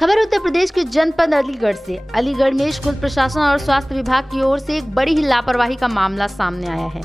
खबर उत्तर प्रदेश के जनपद अलीगढ़ से। अलीगढ़ में स्कूल प्रशासन और स्वास्थ्य विभाग की ओर से एक बड़ी ही लापरवाही का मामला सामने आया है।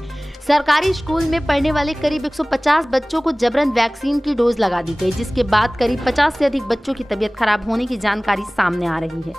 सरकारी स्कूल में पढ़ने वाले करीब 150 बच्चों को जबरन वैक्सीन की डोज लगा दी गई, जिसके बाद करीब 50 से अधिक बच्चों की तबीयत खराब होने की जानकारी सामने आ रही है।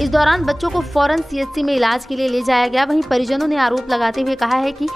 इस दौरान बच्चों को फ़ौरन सीएचसी में इलाज के लिए ले जाया गया। वहीं परिजनों ने आरोप लगाते हुए कहा है कि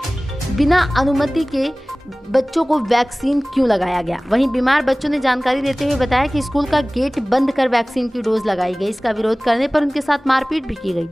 बिना अनुमति के बच्चों को वैक्सीन क्यों लगाया गया? वहीं बीमार बच्चों ने जानकारी देते हुए बताया कि स्कूल का गेट बंद कर वैक्सीन की डोज लगाई गई। इसका विरोध करने पर उनके साथ मारपीट भी की गई।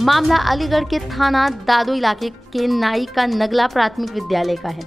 मामला अलीगढ़ के थाना दादो इलाके के नाई का नगला प्राथमिक विद्यालय का है।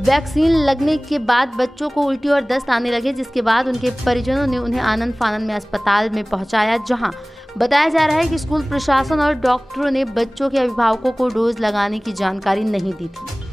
वैक्सीन लगने के बाद बच्चों को उल्टी और दस्त आने लगे, जिसके बाद उनके परिजनों ने उन्हें आनंद फानंद में अस्पताल में पहुँचाया, जहाँ बताया जा रहा है कि स्कूल प्रशासन और डॉक्टरों ने बच्चों के अभिभावकों को डोज लगाने की जानकारी नहीं दी थी।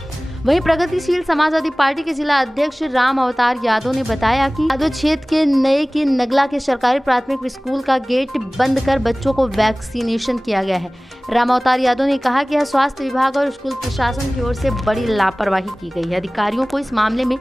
वहीं प्रगतिशील समाजवादी पार्टी के जिला अध्यक्ष राम अवतार यादव ने बताया कि यादव क्षेत्र के नए के नगला के सरकारी प्राथमिक स्कूल का गेट बंद कर बच्चों को वैक्सीनेशन किया गया है। राम अवतार यादव ने कहा कि यह स्वास्थ्य विभाग और स्कूल प्रशासन की ओर से बड़ी लापरवाही की गई है। अधिकारियों को इस मामले में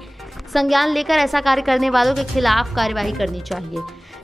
संज्ञान लेकर ऐसा कार्य करने वालों के खिलाफ कार्यवाही करनी चाहिए।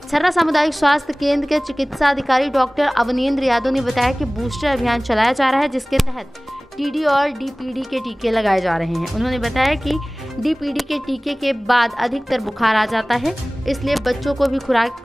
छर्रा सामुदायिक स्वास्थ्य केंद्र के चिकित्सा अधिकारी डॉक्टर अवनेन्द्र यादव ने बताया कि बूस्टर अभियान चलाया जा रहा है, जिसके तहत टीडी और डीपीडी के टीके लगाए जा रहे हैं। उन्होंने बताया कि डीपीडी के टीके के बाद अधिकतर बुखार आ जाता है, इसलिए बच्चों को भी खुराक,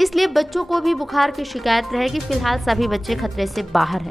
इसलिए बच्चों को भी बुखार की शिकायत रहेगी फ़िलहाल सभी बच्चे खतरे से बाहर हैं।